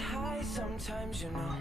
way sometimes, you know.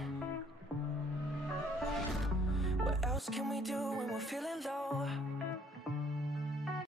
What else can we do when we're feeling low?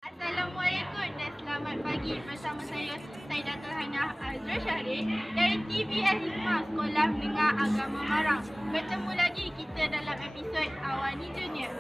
Assalamualaikum dan selamat pagi bersama saya Dato' Hana Azra Syarif dari TVS Hikmah Sekolah Menengah Agama Marang. Bertemu lagi kita dalam episod Awani Junior.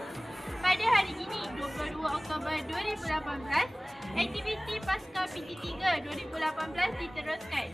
Pada hari ini 22 Oktober 2018, aktiviti Pasca PT3 2018 diteruskan.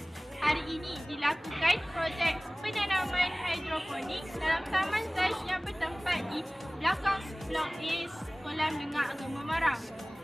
Dilakukan projek penanaman hidroponik dalam taman saiz yang bertempat di belakang Blok A Sekolah Menengah Agama Marang.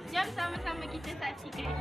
Jom sama-sama kita saksikan.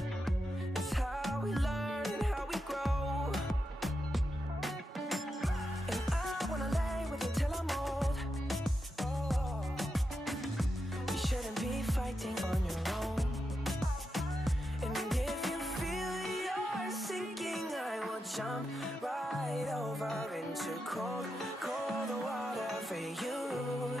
Right over into cold, cold water for you.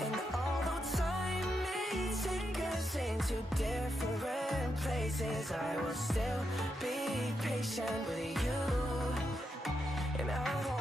And although time may take us into different places, I will still be patient with you. And I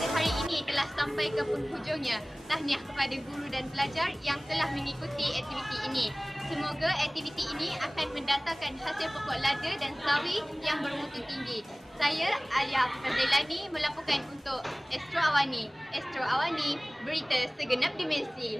pada hari ini telah sampai ke penghujungnya. Tahniah kepada guru dan pelajar yang telah mengikuti aktiviti ini. Semoga aktiviti ini akan mendatangkan hasil pokok lada dan sawi yang bermutu tinggi. Saya Alia Fazilani melaporkan untuk Astro Awani. Astro Awani, berita segenap dimensi.